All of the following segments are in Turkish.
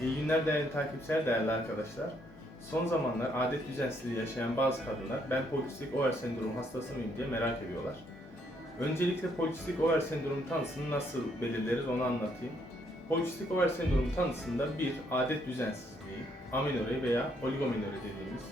İyi günler değerli takipçiler, değerli arkadaşlar. Son zamanlar adet düzensizliği yaşayan bazı kadınlar ben polistik over sendromu hastası mıyım diye merak ediyorlar. Öncelikle polistik over sendromu tanısını nasıl belirleriz onu anlatayım. Polistik over sendromu tanısında bir adet düzensizliği, amenorre veya oligomenorre dediğimiz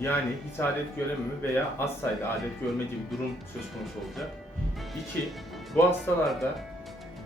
yani hiç adet görememe veya az sayıda adet görme gibi durum söz konusu olacak. 2. Bu hastalarda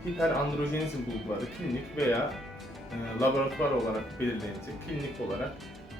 hiperandrojenizm bulguları klinik veya e, laboratuvar olarak belirlenecek klinik olarak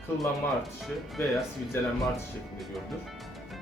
kıllanma artışı veya sivilcelenme artışı şeklinde görülür.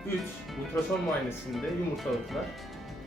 3. Ultrason muayenesinde yumurtalıklar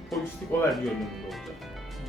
polistik over görünümünde olacak.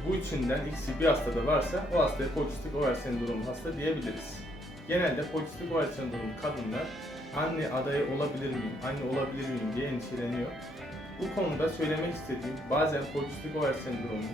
Bu üçünden ikisi bir hastada varsa o hastaya polistik over sendromu hasta diyebiliriz. Genelde polistik over sendromu kadınlar anne adayı olabilir miyim, anne olabilir miyim diye endişeleniyor. Bu konuda söylemek istediğim bazen polistik over sendromu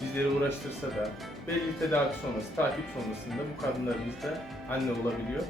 bizleri uğraştırsa da belli tedavi sonrası, takip sonrasında bu kadınlarımız da anne olabiliyor.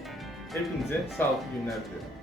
Hepinize sağlıklı günler diliyorum.